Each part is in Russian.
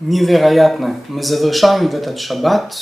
невероятное. Мы завершаем в этот шаббат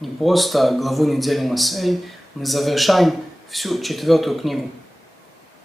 не просто главу недели Масей, мы завершаем всю четвертую книгу.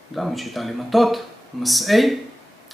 Да, мы читали Матот, Масей,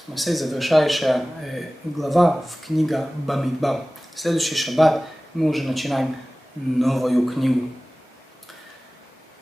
Масей завершающая э, глава в книга Бамидбар. Следующий шаббат мы уже начинаем новую книгу.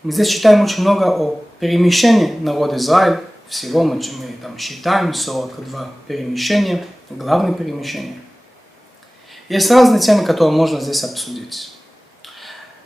Мы здесь читаем очень много о перемещении народа Израиль. Всего мы, мы там считаем 42 перемещения, главные перемещения. Есть разные темы, которые можно здесь обсудить.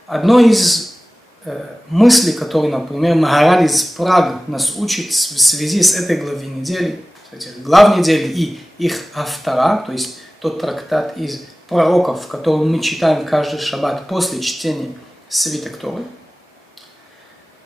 Одно из э, мыслей, которые, например, Магараль из Прага нас учит в связи с этой главой недели, с этих глав недели и их автора, то есть тот трактат из пророков, который мы читаем каждый шаббат после чтения свиток Торы,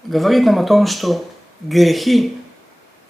говорит нам о том, что грехи,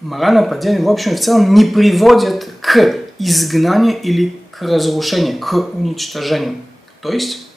моральное падение, в общем и в целом не приводят к изгнанию или к разрушению, к уничтожению. То есть,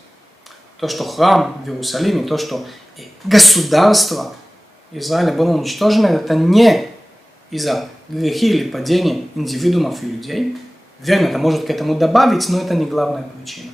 то, что храм в Иерусалиме, то, что государство Израиля было уничтожено, это не из-за грехи или падения индивидуумов и людей. Верно, это может к этому добавить, но это не главная причина.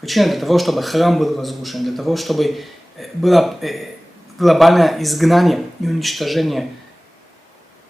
Причина для того, чтобы храм был разрушен, для того, чтобы э, было э, глобальное изгнание и уничтожение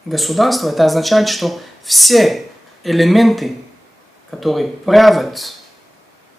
государства, это означает, что все элементы, которые правят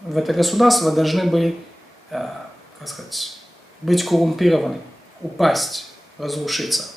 в это государство, должны были, э, как сказать, быть коррумпированы, упасть, разрушиться.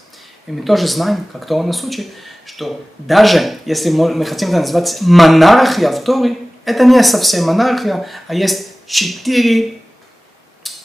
И мы тоже знаем, как то он нас учит, что даже если мы хотим это назвать монархия в Торе, это не совсем монархия, а есть четыре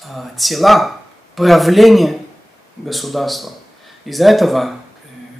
а, тела правления государства. Из-за этого, э,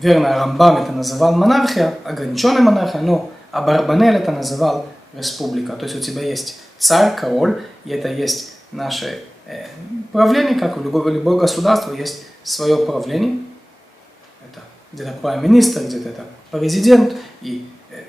верно, Рамбам это называл монархия, ограниченная монархия, но Абарбанель это называл республика. То есть у тебя есть царь, король, и это есть наше э, правление, как у любого, любого государства есть свое правление. Это где-то прайм-министр, где-то это президент и, э,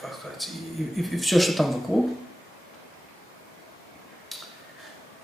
как сказать, и, и, и все, что там вокруг.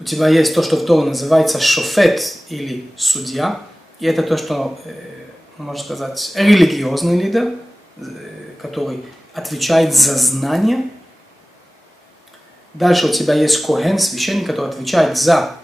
У тебя есть то, что в Торе называется шофет или судья, и это то, что, э, можно сказать, религиозный лидер, э, который отвечает за знание. Дальше у тебя есть коген, священник, который отвечает за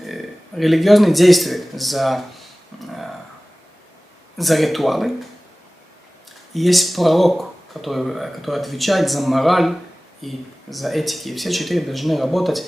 э, религиозные действия, за, за ритуалы. И есть пророк, который, который отвечает за мораль и за этики. И все четыре должны работать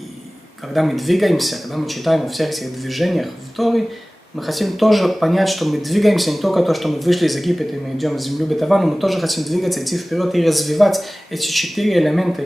и когда мы двигаемся, когда мы читаем о всех этих движениях в Торе, мы хотим тоже понять, что мы двигаемся не только то, что мы вышли из Египта и мы идем в землю Бетавану, мы тоже хотим двигаться, идти вперед и развивать эти четыре элемента,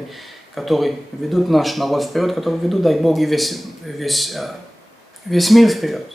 которые ведут наш народ вперед, которые ведут, дай Бог, и весь, весь, э, весь мир вперед,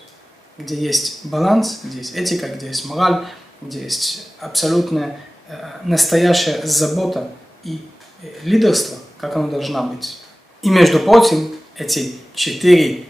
где есть баланс, где есть этика, где есть мораль, где есть абсолютная э, настоящая забота и э, лидерство, как оно должно быть. И между прочим, эти четыре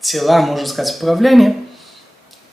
тела, можно сказать, правления,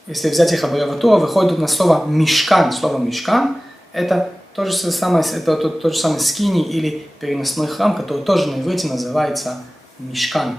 если взять их аббревиатура, выходит на слово мешкан. Слово мешкан – это то же самое, это тот, тот же самый скини или переносной храм, который тоже на иврите называется мешкан.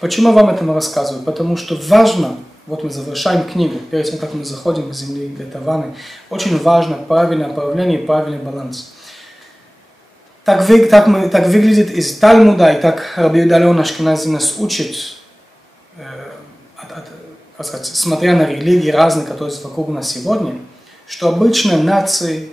Почему я вам это рассказываю? Потому что важно, вот мы завершаем книгу, перед тем, как мы заходим к земле Гетаваны, очень важно правильное управление и правильный баланс – так, так, мы, так выглядит из Талмуда, и так Раби Юдалон Ашкенази нас учит, от, от, как сказать, смотря на религии разные, которые вокруг нас сегодня, что обычно нации,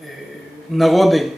э, народы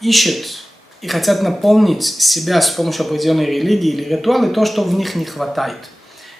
ищут и хотят наполнить себя с помощью определенной религии или ритуала то, что в них не хватает.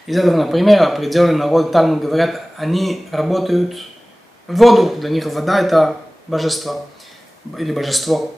Из этого, например, определенный народ Талмуд говорят, они работают воду, для них вода это божество или божество.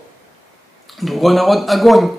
Другой народ – огонь.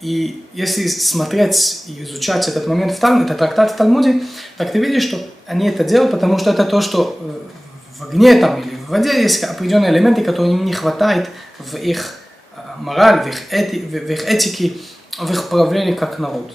И если смотреть и изучать этот момент в Талмуде, этот трактат в Талмуде, так ты видишь, что они это делают, потому что это то, что э, в огне там или в воде есть определенные элементы, которые им не хватает в их э, мораль, в их, эти, в их этике, в их правлении как народ.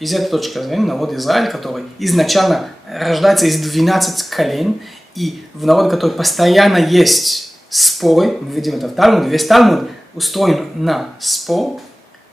Из этой точки зрения народ Израиль, который изначально рождается из 12 колен, и в народ, который постоянно есть споры, мы видим это в Талмуде, весь Талмуд устроен на спор,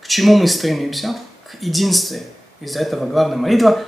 чему мы стремимся, к единству. Из-за этого главная молитва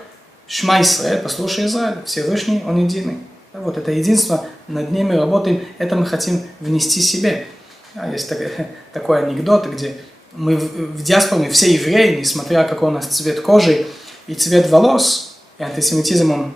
Шма Исраэль, послушай Израиль, Всевышний, Он единый. Вот это единство, над ним мы работаем, это мы хотим внести себе. А есть так, такой анекдот, где мы в, в диаспоре, все евреи, несмотря какой у нас цвет кожи и цвет волос, и антисемитизм он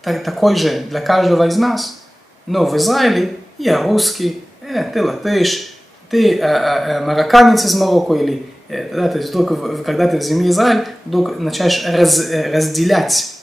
так, такой же для каждого из нас, но в Израиле я русский, э, ты латыш, ты э, э, э марокканец из Марокко или да, то есть вдруг, когда ты в земле Израиль, вдруг начинаешь раз, разделять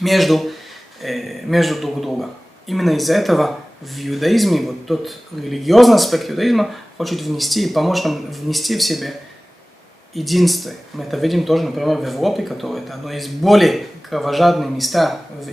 между, между друг другом. Именно из-за этого в иудаизме, вот тот религиозный аспект иудаизма хочет внести и помочь нам внести в себе единство. Мы это видим тоже, например, в Европе, которая это одно из более кровожадных места в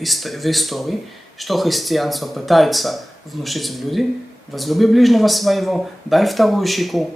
истории, что христианство пытается внушить в люди. Возлюби ближнего своего, дай вторую щеку.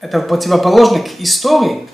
Это противоположно к истории,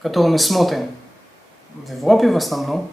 которую мы смотрим в Европе в основном,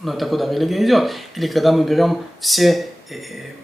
но это куда религия идет. Или когда мы берем все, э, э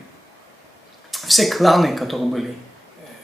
все кланы, которые были, э,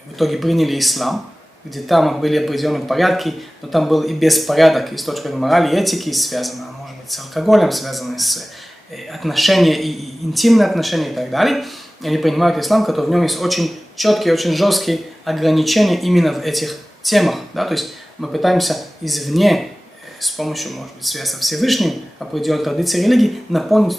в итоге приняли ислам, где там были определенные порядки, но там был и беспорядок, и с точки зрения морали и этики связано, а может быть с алкоголем связано, с э, отношения и, и интимные отношения и так далее. Они принимают ислам, который в нем есть очень четкие, очень жесткие ограничения именно в этих темах. Да? То есть мы пытаемся извне, э, с помощью, может быть, связи со Всевышним, определенной традиции религии, наполнить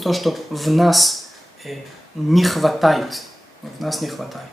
то, что в нас э, не хватает. В нас не хватает.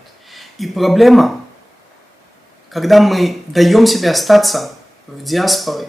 И проблема когда мы даем себе остаться в диаспоре,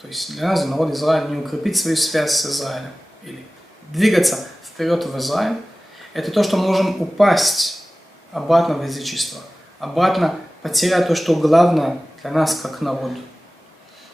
то есть для нас, народ Израиля, не укрепить свою связь с Израилем или двигаться вперед в Израиль, это то, что мы можем упасть обратно в язычество, обратно потерять то, что главное для нас как народ.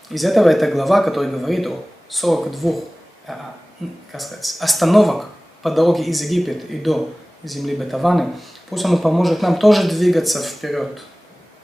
Из этого эта глава, которая говорит о 42 а, как сказать, остановок по дороге из Египет и до земли Бетаваны, пусть он поможет нам тоже двигаться вперед,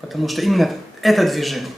Потому что именно это движение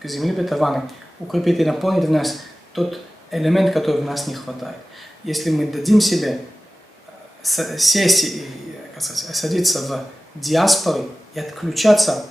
к земле Бетаваны укрепит и наполнит в нас тот элемент, который в нас не хватает. Если мы дадим себе э, сесть и сказать, садиться в диаспоре и отключаться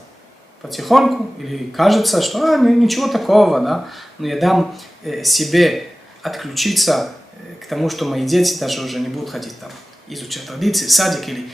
потихоньку, или кажется, что а, ничего такого, да, но я дам э, себе отключиться э, к тому, что мои дети даже уже не будут ходить там, изучать традиции, садик или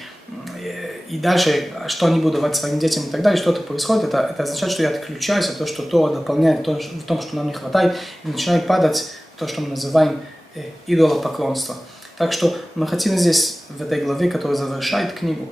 и дальше, что они будут давать своим детям и так далее, что-то происходит, это, это означает, что я отключаюсь от того, что то дополняет то, в том, что нам не хватает, и начинает падать то, что мы называем э, идолопоклонство. Так что мы хотим здесь, в этой главе, которая завершает книгу,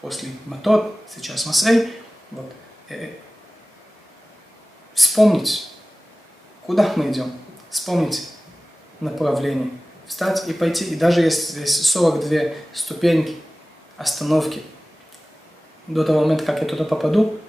после Матот, сейчас Масей, вот, э, вспомнить, куда мы идем, вспомнить направление, встать и пойти. И даже если здесь 42 ступеньки, остановки. До того момента, как я туда попаду,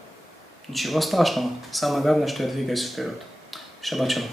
ничего страшного. Самое главное, что я двигаюсь вперед. Шаббат шалом.